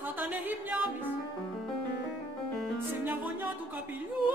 θα ήταν η μια μισή. Σε μια γωνιά του καπηλιού,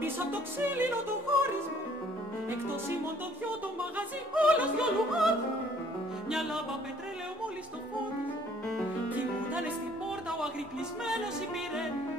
πίσω από το ξύλινο το χώρισμα, εκτός ήμων το δυο το μαγαζί, όλος δυο λουγάδι. Μια λάμπα πετρέλαιο μόλις το φώτιζε, κοιμούτανε στην πόρτα ο αγρικλισμένος υπηρέτης.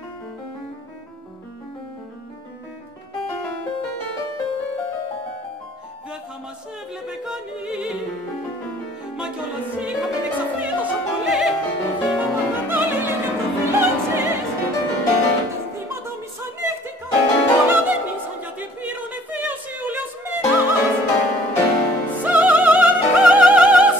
Δεν θα μας έβλεπε κανείς,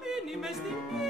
μείνει μες στην πύλη